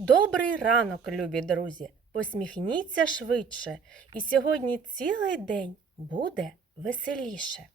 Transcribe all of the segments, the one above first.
Добрий ранок, любі друзі! Посміхніться швидше, і сьогодні цілий день буде веселіше.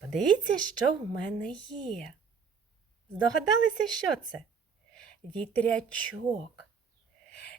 Подивіться, що в мене є. Здогадалися, що це? Вітрячок.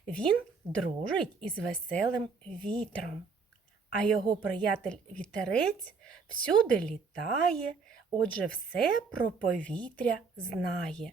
Він дружить із веселим вітром, а його приятель вітерець всюди літає, отже, все про повітря знає.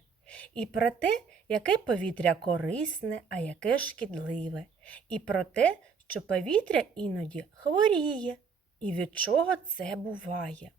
І про те, яке повітря корисне, а яке шкідливе, і про те, що повітря іноді хворіє, і від чого це буває.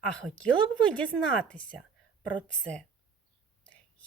А хотіли б ви дізнатися про це?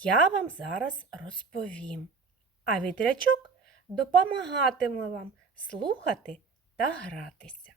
Я вам зараз розповім, а вітрячок допомагатиме вам слухати та гратися.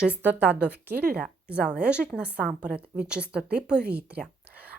Чистота довкілля залежить насамперед від чистоти повітря,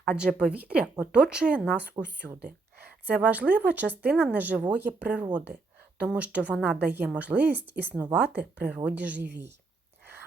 адже повітря оточує нас усюди. Це важлива частина неживої природи, тому що вона дає можливість існувати природі живій.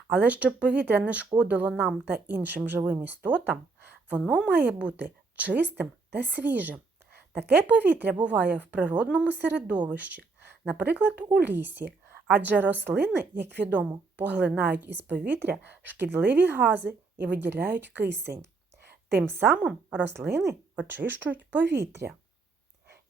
Але щоб повітря не шкодило нам та іншим живим істотам, воно має бути чистим та свіжим. Таке повітря буває в природному середовищі, наприклад, у лісі, адже рослини, як відомо, поглинають із повітря шкідливі гази і виділяють кисень. Тим самим рослини очищують повітря.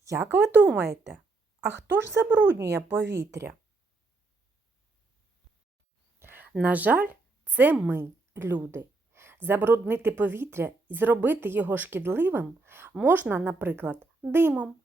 Як ви думаєте, а хто ж забруднює повітря? На жаль, це ми, люди. Забруднити повітря і зробити його шкідливим можна, наприклад, димом.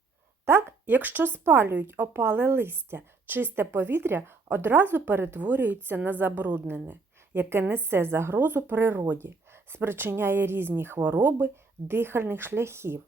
Так, якщо спалюють опале листя, чисте повітря одразу перетворюється на забруднене, яке несе загрозу природі, спричиняє різні хвороби дихальних шляхів.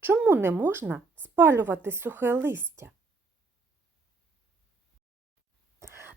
Чому не можна спалювати сухе листя?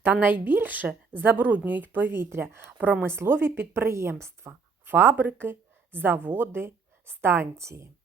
Та найбільше забруднюють повітря промислові підприємства, фабрики, заводи, станції.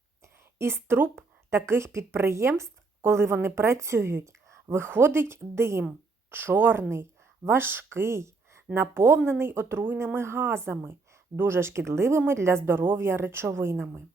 Із труб таких підприємств, коли вони працюють, виходить дим, чорний, важкий, наповнений отруйними газами, дуже шкідливими для здоров'я речовинами.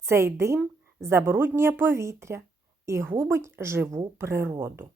Цей дим забруднює повітря і губить живу природу.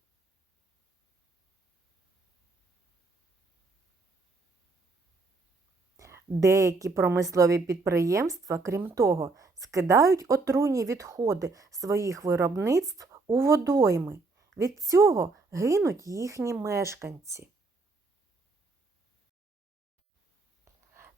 Деякі промислові підприємства, крім того, скидають отруйні відходи своїх виробництв у водойми. Від цього гинуть їхні мешканці.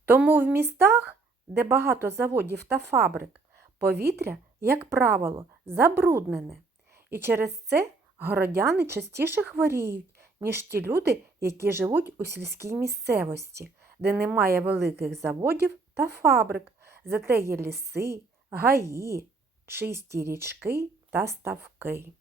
Тому в містах, де багато заводів та фабрик, повітря, як правило, забруднене. І через це городяни частіше хворіють, ніж ті люди, які живуть у сільській місцевості, де немає великих заводів та фабрик, зате є ліси, гаї, чисті річки та ставки.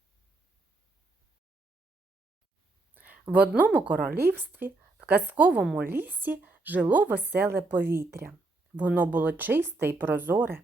В одному королівстві, в казковому лісі, жило веселе повітря. Воно було чисте і прозоре.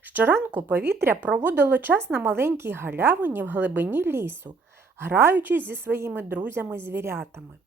Щоранку повітря проводило час на маленькій галявині в глибині лісу, граючись зі своїми друзями-звірятами.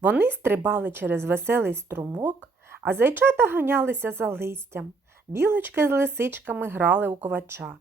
Вони стрибали через веселий струмок, а зайчата ганялися за листям, білочки з лисичками грали у ковача.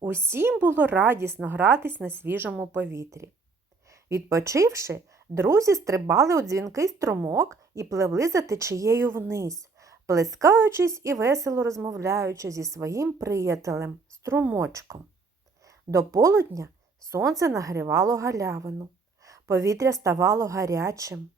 Усім було радісно гратись на свіжому повітрі. Відпочивши, друзі стрибали у дзвінкий струмок і пливли за течією вниз, плескаючись і весело розмовляючи зі своїм приятелем, струмочком. До полудня сонце нагрівало галявину, повітря ставало гарячим.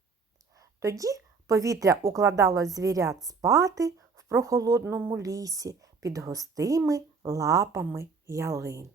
Тоді повітря укладало звірят спати в прохолодному лісі під густими лапами ялин.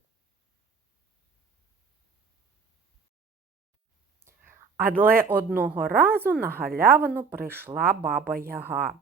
Але одного разу на галявину прийшла баба Яга.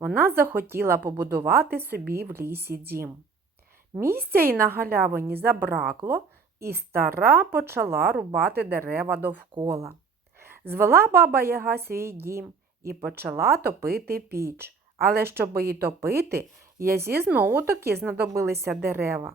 Вона захотіла побудувати собі в лісі дім. Місця й на галявині забракло, і стара почала рубати дерева довкола. Звела баба Яга свій дім і почала топити піч. Але щоб її топити, язі знову таки знадобилися дерева.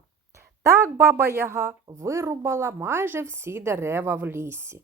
Так баба Яга вирубала майже всі дерева в лісі.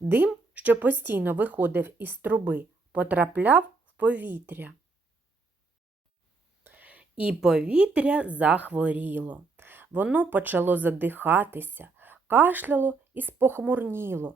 Дим, що постійно виходив із труби, потрапляв в повітря. і повітря захворіло. Воно почало задихатися, кашляло і спохмурніло.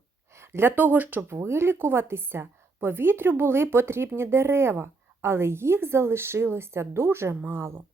Для того, щоб вилікуватися, повітрю були потрібні дерева, але їх залишилося дуже мало.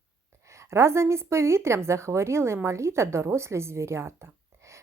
Разом із повітрям захворіли малі та дорослі звірята.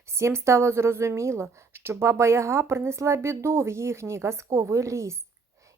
Всім стало зрозуміло, що баба Яга принесла біду в їхній казковий ліс.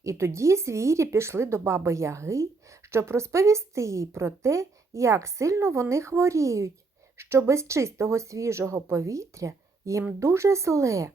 І тоді звірі пішли до баби Яги, щоб розповісти їй про те, як сильно вони хворіють, що без чистого свіжого повітря їм дуже зле.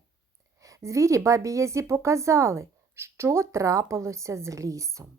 Звірі бабі Язі показали, що трапилося з лісом.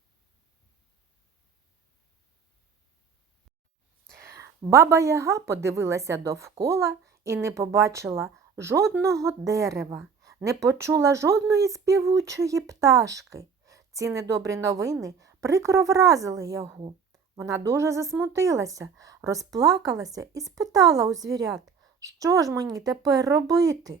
Баба Яга подивилася довкола і не побачила жодного дерева, не почула жодної співучої пташки. Ці недобрі новини прикро вразили його. Вона дуже засмутилася, розплакалася і спитала у звірят, що ж мені тепер робити?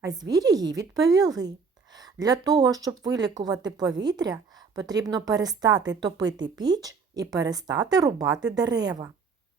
А звірі їй відповіли. Для того, щоб вилікувати повітря, потрібно перестати топити піч і перестати рубати дерева.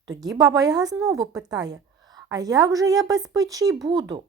Тоді баба Яга знову питає, а як же я без печі буду?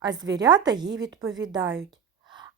А звірята їй відповідають.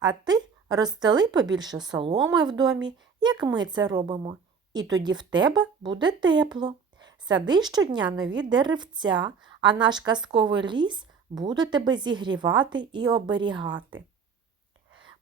А ти розстели побільше соломи в домі, як ми це робимо, і тоді в тебе буде тепло. Сади щодня нові деревця, а наш казковий ліс буде тебе зігрівати і оберігати.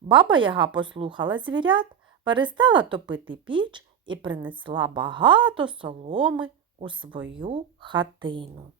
Баба Яга послухала звірят, перестала топити піч і принесла багато соломи у свою хатину.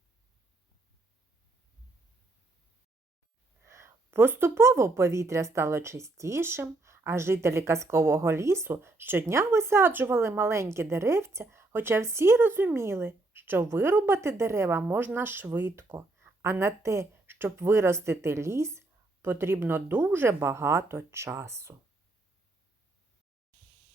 Поступово повітря стало чистішим, а жителі казкового лісу щодня висаджували маленькі деревця, хоча всі розуміли, що вирубати дерева можна швидко, а на те, щоб виростити ліс, потрібно дуже багато часу.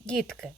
Дітки,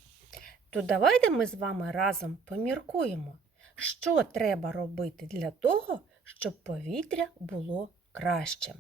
то давайте ми з вами разом поміркуємо, що треба робити для того, щоб повітря було кращим.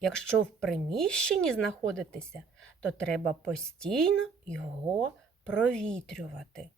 Якщо в приміщенні знаходитеся, то треба постійно його провітрювати,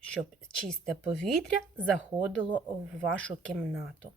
щоб чисте повітря заходило в вашу кімнату.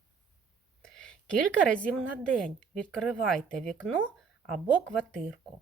Кілька разів на день відкривайте вікно або квартирку.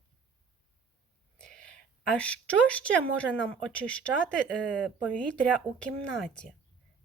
А що ще може нам очищати е, повітря у кімнаті?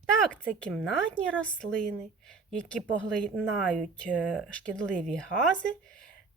Так, це кімнатні рослини, які поглинають е, шкідливі гази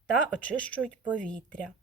та очищують повітря.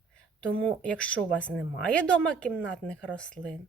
Тому, якщо у вас немає вдома кімнатних рослин,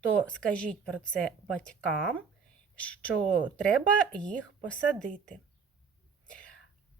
то скажіть про це батькам, що треба їх посадити.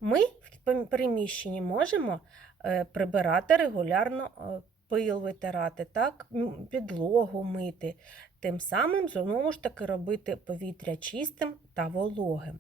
Ми в приміщенні можемо е, прибирати регулярно е, пил витирати, так, підлогу мити, тим самим знову ж таки робити повітря чистим та вологим.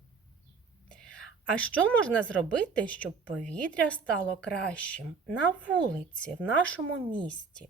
А що можна зробити, щоб повітря стало кращим на вулиці, в нашому місті?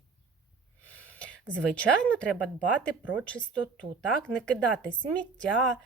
Звичайно, треба дбати про чистоту, так? не кидати сміття,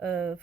е, е,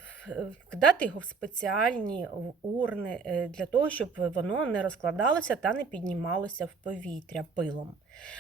вкидати його в спеціальні урни е, для того, щоб воно не розкладалося та не піднімалося в повітря пилом.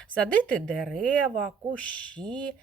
Садити дерева, кущі,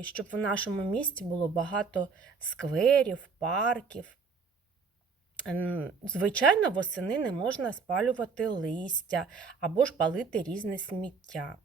щоб в нашому місті було багато скверів, парків. Звичайно, восени не можна спалювати листя або ж палити різне сміття.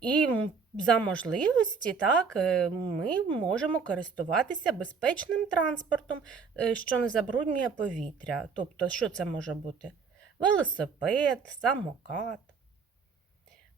І за можливості, так, е, ми можемо користуватися безпечним транспортом, е, що не забруднює повітря. Тобто, що це може бути? Велосипед, самокат.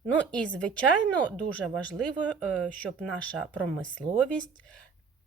Ну і, звичайно, дуже важливо, е, щоб наша промисловість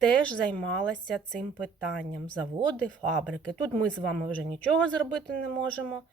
теж займалася цим питанням. Заводи, фабрики. Тут ми з вами вже нічого зробити не можемо,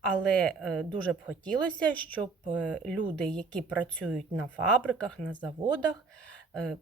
але е, дуже б хотілося, щоб е, люди, які працюють на фабриках, на заводах, е,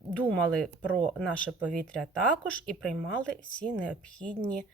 думали про наше повітря також і приймали всі необхідні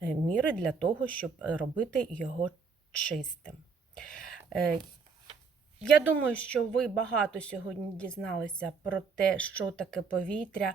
міри для того, щоб робити його чистим. Я думаю, що ви багато сьогодні дізналися про те, що таке повітря,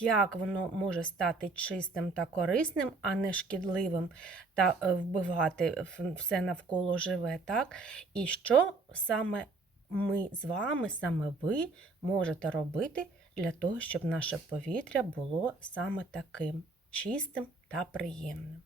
як воно може стати чистим та корисним, а не шкідливим та е, вбивати все навколо живе, так? І що саме ми з вами, саме ви можете робити для того, щоб наше повітря було саме таким чистим та приємним.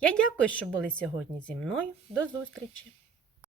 Я дякую, що були сьогодні зі мною. До зустрічі!